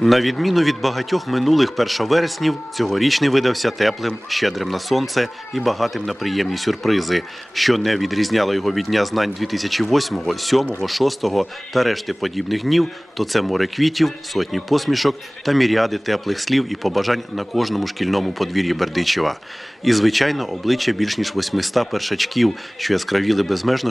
На відміну від багатьох минулих першовереснів, цьогорічний видався теплим, щедрим на сонце і багатим на приємні сюрпризи, що не відрізняло його від дня знань 2008, 7, 6 та решти подібних днів, то це море квітів, сотні посмішок та міріади теплих слів і побажань на кожному шкільному подвір'ї Бердичева. І, звичайно, обличчя більш ніж 800 першачків, що яскравіли безмежно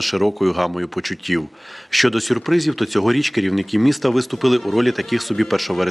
широкою гамою почуттів. Щодо сюрпризів, то цьогоріч керівники міста виступили у ролі таких собі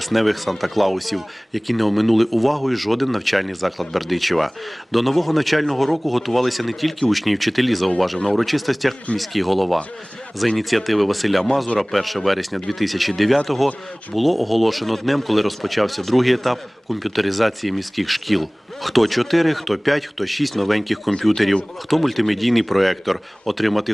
першовересневих Санта-Клаусів, які не оминули увагою жоден навчальний заклад Бердичева. До нового навчального року готувалися не тільки учні і вчителі, зауважив на урочистостях міський голова. За ініціативи Василя Мазура, 1 вересня 2009-го було оголошено днем, коли розпочався другий етап комп'ютеризації міських шкіл. Хто 4, хто 5, хто 6 новеньких комп'ютерів, хто мультимедійний проектор. Отримати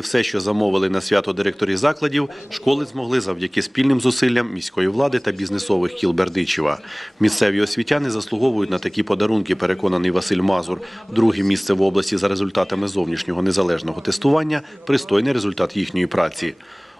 все, що замовили на свято директорі закладів, школи змогли завдяки спільним зусиллям міської влади та бізнесових кіл Бердичева. Місцеві освітяни заслуговують на такі подарунки, переконаний Василь Мазур. Друге місце в області за результатами зовнішнього незалежного тестування пристойний результат їхньої праці.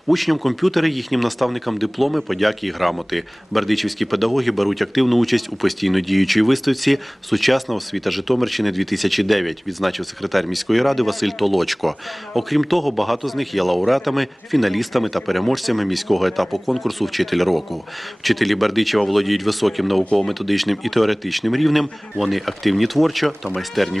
Учням комп'ютери, їхнім наставникам дипломи, подяки і грамоти. Бердичівські педагоги беруть активну участь у постійно діючій виставці Сучасна освіта Житомирщини 2009, відзначив секретар міської ради Василь Толочко. Окрім того, багато з них є лауреатами, фіналістами та переможцями міського етапу конкурсу Вчитель року. Вчителі Бердичева володіють високим науково-методичним і теоретичним рівнем. Вони активні творчо та майстерні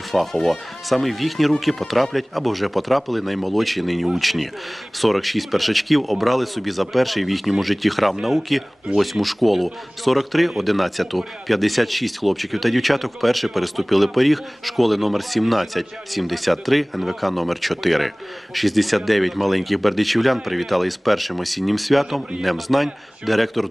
фахово. Саме в їхні руки потраплять або вже потрапили наймолодші нині учні. 46 першачків обрали собі за перший в їхньому житті храм науки восьму школу, 43 – 11, 56 хлопчиків та дівчаток вперше переступили поріг школи номер 17, 73 НВК номер 4. 69 маленьких бердичівлян привітали із першим осіннім святом Днем знань директор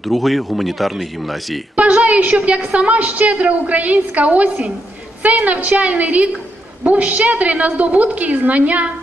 другої гуманітарної гімназії. Бажаю, щоб як сама щедра українська осінь, цей навчальний рік був щедрий на здобутки і знання,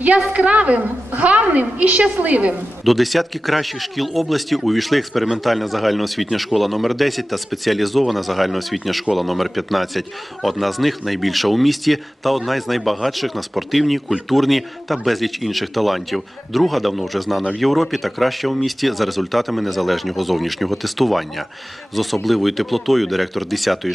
яскравим, гарним і щасливим. До десятки кращих шкіл області увійшли експериментальна загальноосвітня школа номер 10 та спеціалізована загальноосвітня школа номер 15. Одна з них найбільша у місті та одна із найбагатших на спортивні, культурні та безліч інших талантів. Друга давно вже знана в Європі та краща у місті за результатами незалежного зовнішнього тестування. З особливою теплотою директор 10-ї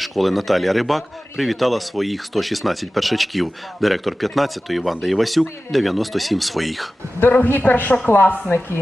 школи Наталія Рибак привітала своїх 116 першачків. Директор 15-ї Ванда Івасюк 97 своїх. Дорогі першокласники,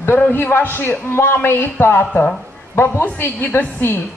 дорогі ваші мами і тата, бабусі і дідусі,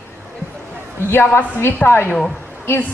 я вас вітаю із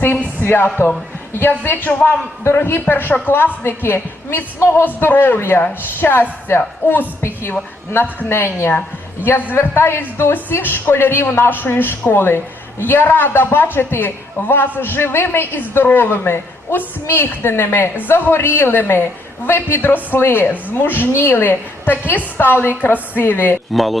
цим святом. Я зичу вам, дорогі першокласники, міцного здоров'я, щастя, успіхів, натхнення. Я звертаюсь до усіх школярів нашої школи. Я рада бачити вас живими і здоровими, усміхненими, загорілими. Ви підросли, змужніли, такі стали красиві. Мало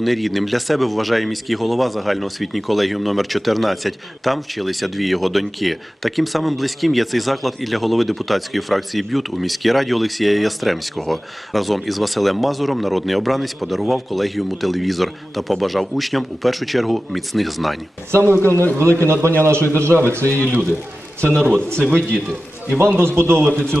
нерідним для себе вважає міський голова загальноосвітній колегіум номер 14. Там вчилися дві його доньки. Таким самим близьким є цей заклад і для голови депутатської фракції «Б'ют» у міській раді Олексія Ястремського. Разом із Василем Мазуром народний обранець подарував колегіуму телевізор та побажав учням у першу чергу міцних знань. Саме велике надбання нашої держави це її люди, це народ, це ви діти. І вам розбудовувати цю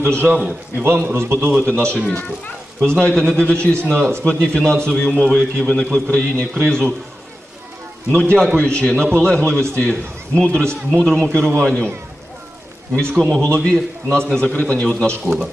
державу, і вам розбудовувати наше місто. Ви знаєте, не дивлячись на складні фінансові умови, які виникли в країні, кризу, ну дякуючи наполегливості, мудрості, мудрому керуванню міському голові, в нас не закрита ні одна школа.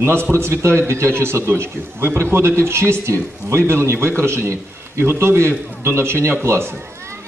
У нас процвітають дитячі садочки. Ви приходите в чисті, вибілені, викрашені і готові до навчання класи.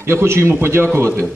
Я хочу йому подякувати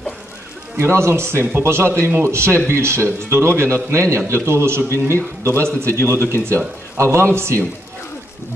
і разом з цим побажати йому ще більше здоров'я, натхнення для того, щоб він міг довести це діло до кінця. А вам всім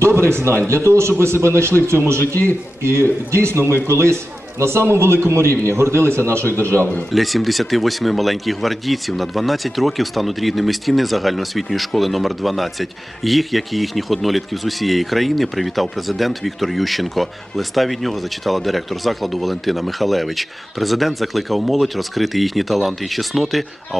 добрих знань для того, щоб ви себе знайшли в цьому житті, і дійсно ми колись на самому великому рівні гордилися нашою державою. Для 78 маленьких гвардійців на 12 років стануть рідними стіни загальноосвітньої школи номер 12. Їх, як і їхніх однолітків з усієї країни, привітав президент Віктор Ющенко. Листа від нього зачитала директор закладу Валентина Михалевич. Президент закликав молодь розкрити їхні таланти і чесноти, а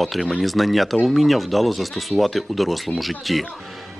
отримані знання та уміння вдало застосувати у дорослому житті.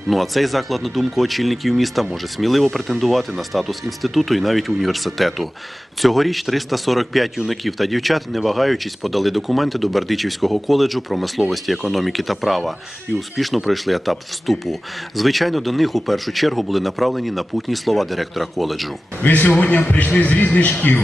Ну а цей заклад, на думку очільників міста, може сміливо претендувати на статус інституту і навіть університету. Цьогоріч 345 юнаків та дівчат, не вагаючись, подали документи до Бердичівського коледжу промисловості, економіки та права і успішно пройшли етап вступу. Звичайно, до них у першу чергу були направлені напутні слова директора коледжу. Ви сьогодні прийшли з різних шкіл,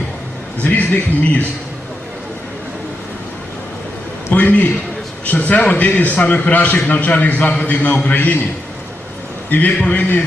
з різних міст. Пойміть, що це один із самих кращих навчальних закладів на Україні. І ви повинні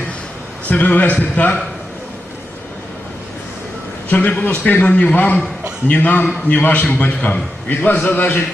себе вести так, щоб не було стидно ні вам, ні нам, ні вашим батькам. Від вас залежить,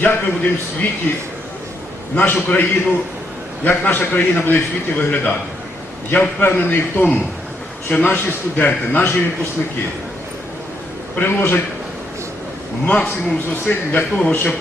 як ми будемо в світі нашу країну, як наша країна буде в світі виглядати. Я впевнений в тому, що наші студенти, наші випускники приложать максимум зусиль для того, щоб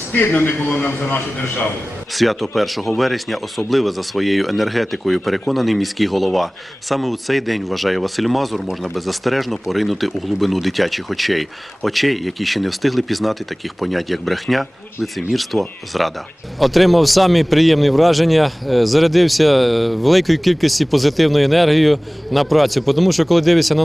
стидно не було нам за нашу державу. Свято 1 вересня особливе за своєю енергетикою, переконаний міський голова. Саме у цей день, вважає Василь Мазур, можна беззастережно поринути у глибину дитячих очей. Очей, які ще не встигли пізнати таких понять, як брехня, лицемірство, зрада. Отримав самі приємні враження, е, зарядився е, великою кількістю позитивної енергії на працю. Тому що коли дивишся на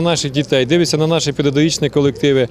наших дітей, дивишся на наші педагогічні колективи,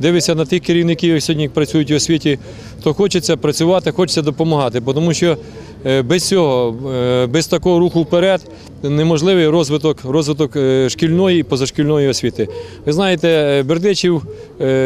дивишся на тих керівників, які сьогодні працюють у освіті, то хочеться працювати, хочеться допомагати. Тому що е, без цього, е, без такого руху вперед неможливий розвиток, розвиток е, шкільної і позашкільної освіти. Ви знаєте, Бердичів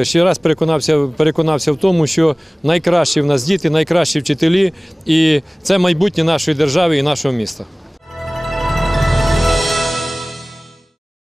ще раз переконався, переконався в тому, що найкращі в нас діти, найкращі вчителі, і це майбутнє нашої держави і нашого міста.